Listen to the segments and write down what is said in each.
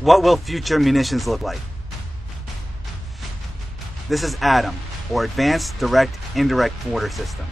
What will future munitions look like? This is ADAM, or Advanced Direct Indirect Mortar System,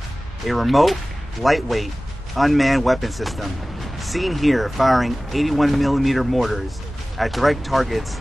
a remote, lightweight, unmanned weapon system, seen here firing 81mm mortars at direct targets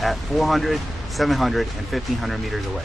at 400, 700, and 1500 meters away.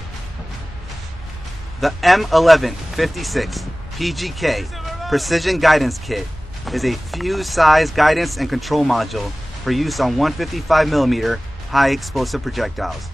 The M1156 PGK Precision Guidance Kit is a fuse-size guidance and control module for use on 155mm high explosive projectiles.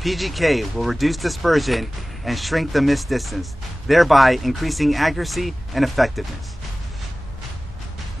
PGK will reduce dispersion and shrink the miss distance, thereby increasing accuracy and effectiveness.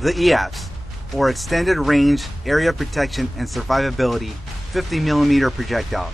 The EAPS, or Extended Range Area Protection and Survivability 50mm projectile,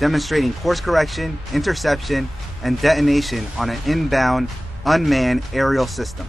demonstrating course correction, interception, and detonation on an inbound unmanned aerial system.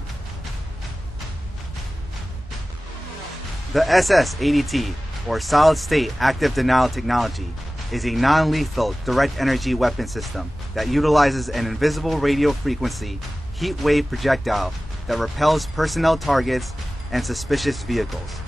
The SS-ADT, or Solid State Active Denial Technology, is a non-lethal direct energy weapon system that utilizes an invisible radio frequency heat wave projectile that repels personnel targets and suspicious vehicles.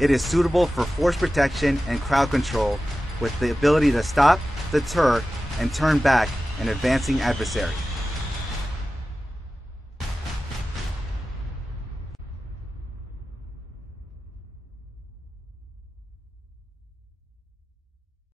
It is suitable for force protection and crowd control with the ability to stop, deter, and turn back an advancing adversary.